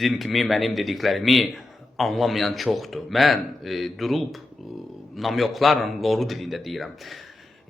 sizin kimi mənim dediklərimi anlamayan çoxdur. Mən e, durub e, namyoklarla loru dilində deyirəm.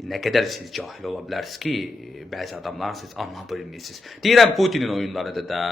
Nə qədər siz cahil ola ki, e, bəzi adamlar siz anlaya bilmirsiniz. Deyirəm Putinin oyunlarıdır da.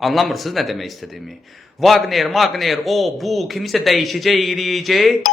Anlamırsınız nə demək istədiyimi? Wagner, Magner, o, bu, kimisə dəyişəcək, eləyəcək.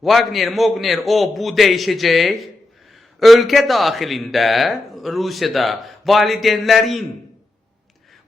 Wagner, Mogner, o, bu dəyişəcək. Ölkə daxilində, Rusiyada valideynlərin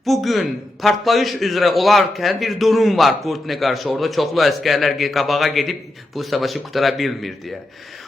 bugün partlayış üzrə olarkən bir durum var Putinə qarşı. Orada çoxlu əskərlər ge- qabağa gedib bu savaşı qutara bilmir deyə.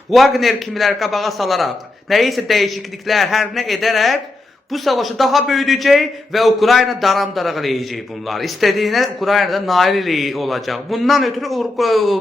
Wagner kimilər qabağa salaraq, nəyisə dəyişikliklər hər nə edərək bu savaşı daha böyüdəcək və Ukrayna daram-daraq eləyəcək bunlar. İstədiyinə Ukraynada nail olacaq. Bundan ötürü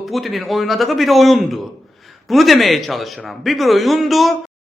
Putinin oynadığı bir oyundur. Bunu deməyə çalışıram. Bir bir oyundur.